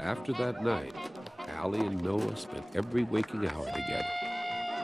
After that night, Allie and Noah spent every waking hour together,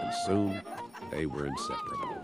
and soon they were inseparable.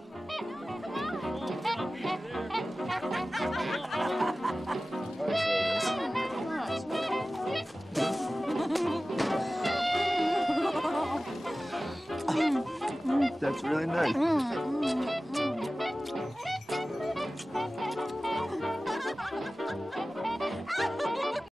That's really nice.